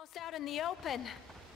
almost out in the open.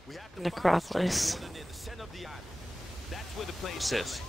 We have to Necropolis. find the near the center of the island. That's where the plane What's this?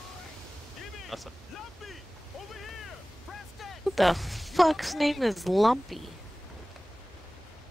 Nothing. Lumpy, over here. Preston. Who the fuck's name is Lumpy?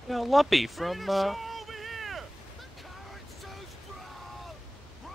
Yeah, Lumpy from, uh, Over here. The current's so strong. Roll.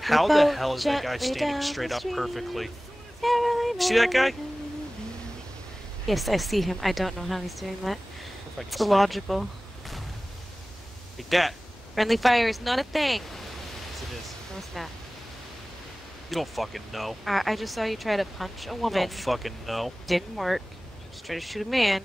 how the hell is that guy standing straight up perfectly? Heavily See that guy? Loaded. Yes, I see him. I don't know how he's doing that. If I can It's snipe illogical. Like that. Friendly fire is not a thing. Yes, it is. No, it's not. You don't fucking know. I, I just saw you try to punch a You woman. don't fucking know. Didn't work. Just try to shoot a man.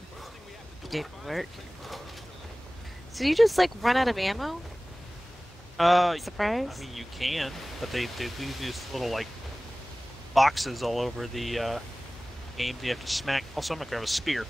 Didn't work. So you just like run out of ammo? Uh, Surprise? I mean, you can, but they, they leave these little, like, boxes all over the, uh, game that you have to smack. Also, I'm gonna grab a spear.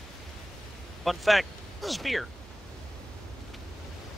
Fun fact, spear.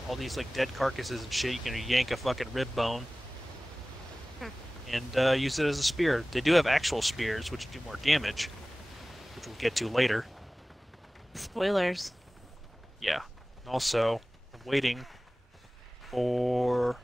All these, like, dead carcasses and shit, you can yank a fucking rib bone. And, uh, use it as a spear. They do have actual spears, which do more damage. Which we'll get to later. Spoilers. Yeah. Also, I'm waiting for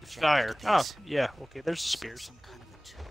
the fire. Oh, yeah. Okay, there's the spears. Some kind of a tomb.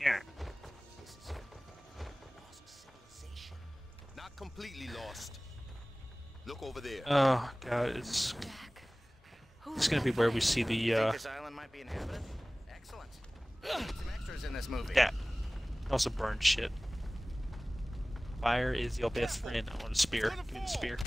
Yeah. Not completely lost. Look over there. Oh god, it's it's gonna be where we see the uh this island might be inhabited? Excellent. Need some extras in this movie. that. Also burn shit. Fire is your best friend. I want a spear. Give me the spear.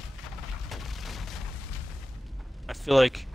I feel like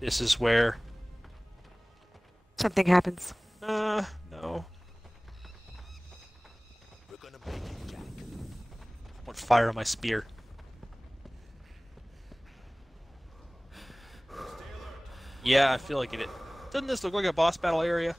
this is where Something happens. uh no. We're gonna make it, Jack. I fire my spear. Yeah, I feel like it. Doesn't this look like a boss battle area?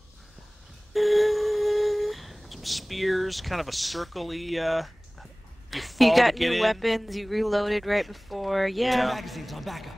Some spears, kind of a circly. Uh, you fall You got to get new in. weapons. You reloaded right before. Yeah. Yeah. Magazines on backup.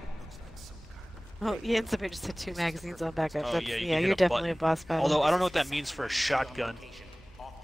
Oh, yeah. Insubit just had two magazines on backup. Oh, That's, yeah, you yeah you're a definitely button. a boss battle. Although I don't know what that means for a shotgun.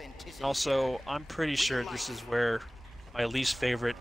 And also, I'm pretty sure this is where my least favorite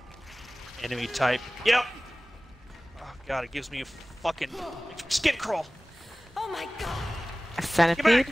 enemy type. Yep. Oh god, it gives me a fucking skin crawl. Oh my god! a Get centipede.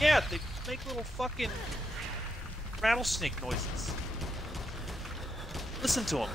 Yeah, they make little fucking rattlesnake noises. Listen to them.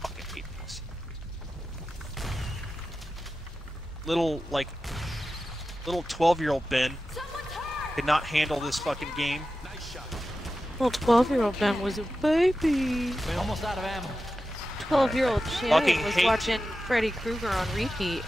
Fucking hate these. Little like little 12-year-old Ben Someone's hurt! Could not handle this fucking game. Well, 12 year old Ben was a baby. Almost out of ammo. 12 year old Fucking Shannon was hate- watching Freddy Krueger on repeat.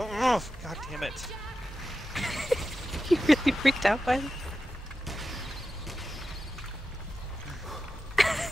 Oh, god damn it. You really freaked out by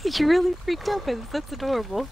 this? you really freaked out by this. That's adorable.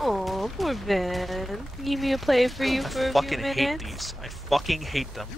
Oh, poor Ben. Give me a play for you I for a fucking few minutes. I fucking hate these. I fucking hate them.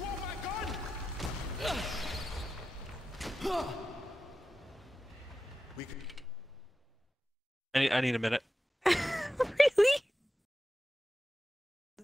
I need, I need a minute. really?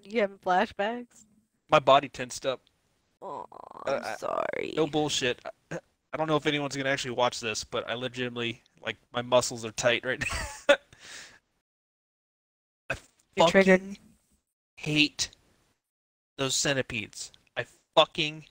You having flashbacks? My body tensed up. Oh, Uh, I'm I- sorry. No bullshit. I, I don't know if anyone's gonna actually watch this, but I legitimately like my muscles are tight right now. I You're triggered. fucking hate those centipedes. I fucking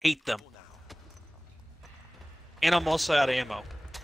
hate them. And I'm also out of ammo.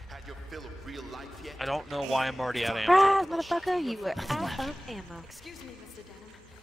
Had your fill of real life yet? I don't know why I'm already out of ammo. Surprise, motherfucker! You were out of ammo. Excuse me, Mr. Denham.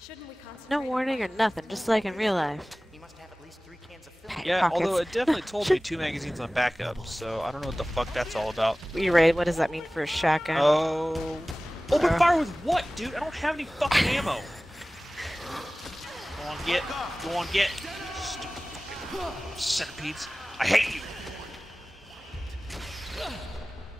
Shouldn't we? No warning or nothing, just like in real life. He must have at least three cans of film. Yeah, pockets. although it definitely told me two magazines on backup, so I don't know what the fuck that's all about. You ready? What does that mean for a shotgun? Oh. Open Uh. fire with what, dude? I don't have any fucking ammo. Go on, get. Go on, get. Centipedes. I hate you.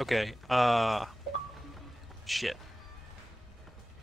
Okay, uh. Shit.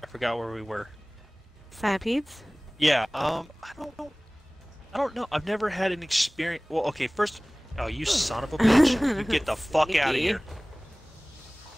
I forgot where we were. Centipedes? Yeah, um, I don't know. I don't know. I've never had an experience. Well, okay, first. Oh, you son of a bitch. You get the fuck out of here.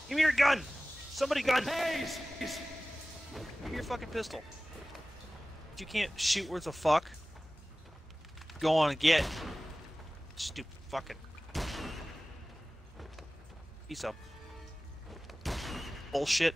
Give me your gun! Somebody gun! Hayes! Give me your fucking pistol. If you can't shoot worth a fuck, go on and get. Stupid fucking. Piece of bullshit.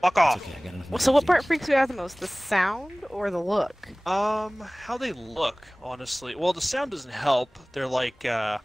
Fuck off. okay, I got enough Well, so what part freaks you out the most? The sound or the look? Um, how they look, honestly. Well, the sound doesn't help. They're like, uh,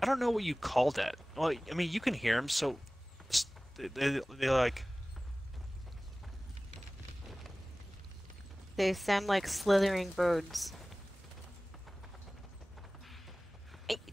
I don't know what you call that. Well, I mean, you can hear them, so they, they, they like, They sound like slithering birds.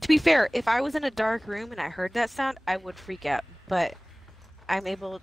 To be fair, if I was in a dark room and I heard that sound, I would freak out. But I'm able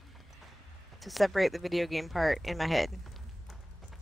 to separate the video game part in my head.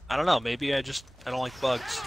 I don't know. Maybe I just I don't like bugs.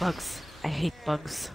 Bugs. I hate bugs.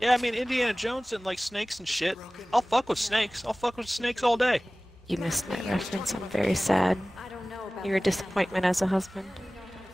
Yeah, I mean Indiana Jones and like snakes and shit. I'll fuck with snakes. I'll fuck with snakes all day. You missed my reference. I'm very sad. I don't know about You're a disappointment as a husband.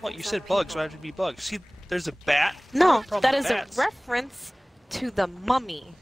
What you said bugs? Why have to be bugs? See, there's a bat. No, don't a problem that with is bats. a reference to the mummy.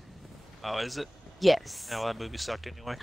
Oh, is it? Yes. No, that movie sucked anyway.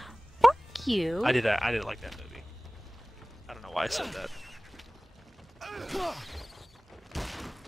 Fuck you. I did. Uh, I didn't like that movie. I don't know why I said that.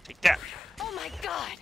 Take that. Oh my god!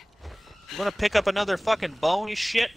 You wanna pick up another fucking bone, shit?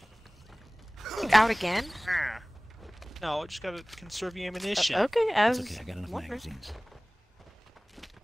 Out again? No, I just gotta conserve your uh, ammunition. Okay, I It's was okay, I got enough wondering. magazines.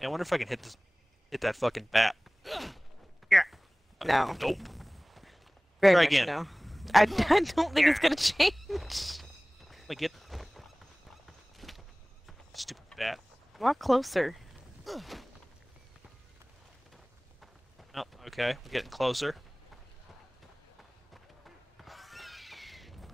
I wonder if I can hit this, hit that fucking bat. Yeah. No. Nope. Very Try again. no. I, I don't think it's gonna change. Like get. Bat. Walk closer. Oh, okay. We're getting closer.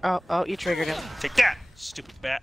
Oh, oh, you triggered him. Take that, stupid bat.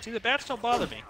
See, the bats don't bother me.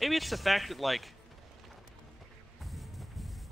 Maybe it's the fact that, like,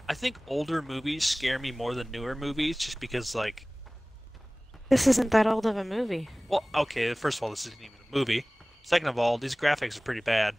I think older movies scare me more than newer movies, just because, like, This isn't that old of a movie. well, okay, first of all, this isn't even a movie. Second of all, these graphics are pretty bad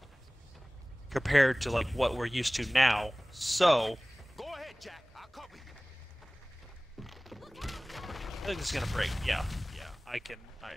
compared to, like, what we're used to now. So, Go ahead, Jack. I'll cover you. I think this is gonna break. Yeah, yeah, I can. I,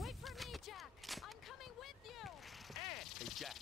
Wait for me, Jack! I'm coming with you! Eh, hey, Jack.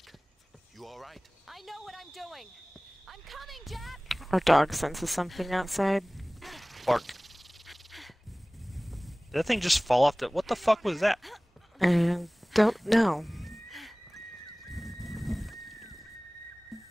You all right? I know what I'm doing! I'm coming, Jack! Our dog senses something outside. bark. Did that thing just fall off the? What the fuck was that? And don't know.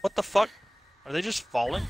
What the fuck? Are they just falling?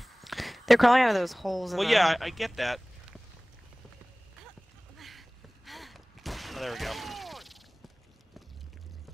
They're crawling out of those holes. Well, yeah, I, I get that. Oh, there we go.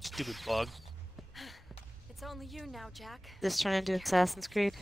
Stupid bug. It's only you now, Jack. This turned into Assassin's Creed.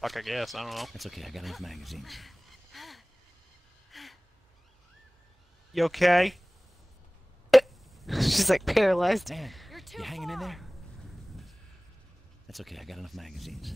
Fuck, I guess. I don't know. It's okay, I got enough magazines. You okay? She's like paralyzed. Dan, You're too you hanging in there? That's okay, I got enough magazines.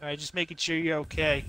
Alright, just making sure you're okay.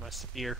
My spear.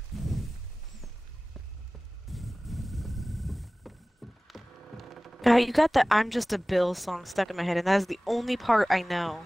Uh, you got the I'm Just a Bill song stuck in my head, and that is the only part I know.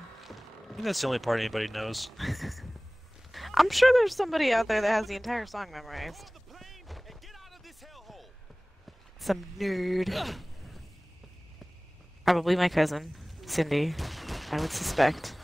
I think that's the only part anybody knows. I'm sure there's somebody out there that has the entire song memorized. Board the plane and get out of this hellhole. Some nerd. Probably my cousin, Cindy. I would suspect.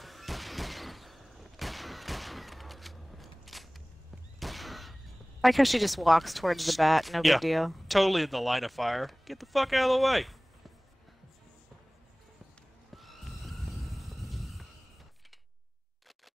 Like how she just walks towards the bat, no Yeah. big deal. Totally in the line of fire. Get the fuck out of the way.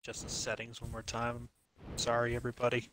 Just the settings one more time. Sorry, everybody.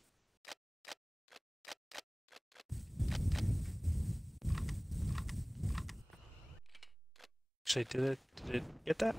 Actually, did it? Did it get that?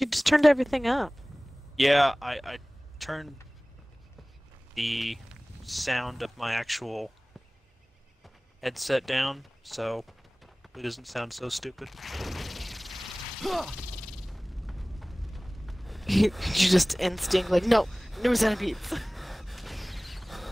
You just turned everything up. Yeah, I, I turned the sound of my actual headset down, so it doesn't sound so stupid. you just instinct like no, no centipedes.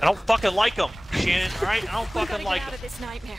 I don't fucking like them, Shannon. All right, I don't We gotta fucking like out them. of this nightmare.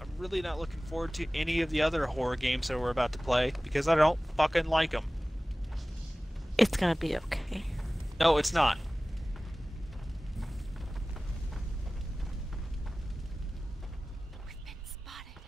I'm really not looking forward to any of the other horror games that we're about to play because I don't fucking like them. It's gonna be okay. No, it's not. We've been spotted.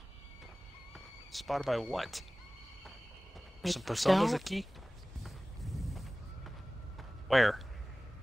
Spotted by what? I Some personas a don't- key? Where?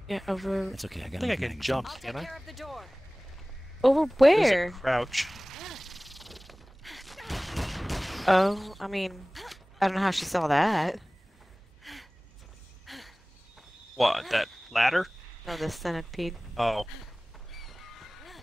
Yeah, over It's okay. I I think I enough can magazines. jump, can I? care of the door. over There's a where? Crouch. Oh, I mean, I don't know how she saw that. What? That ladder? Oh, the centipede. Oh.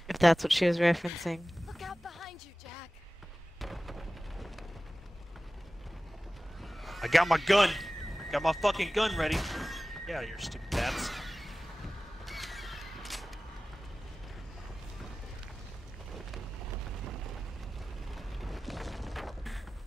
If that's what she was referencing. Look out behind you, Jack. I got my gun. Got my fucking gun ready. Yeah, you stupid bats.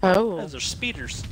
Oh. Those are speeders.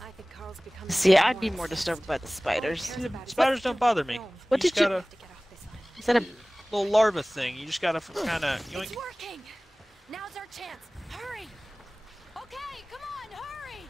I think Carl's becoming See, I'd be more more disturbed by the spiders. cares about his Spiders don't bother me. What just did you- gotta, to get this. Is that a little larva thing. You just gotta kind of. It's working. Now's our chance. Hurry. Okay, come on, hurry.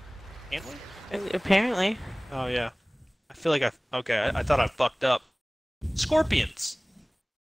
Can't we? uh, apparently? Oh yeah. I feel like I okay. I, I thought I fucked up. Scorpions.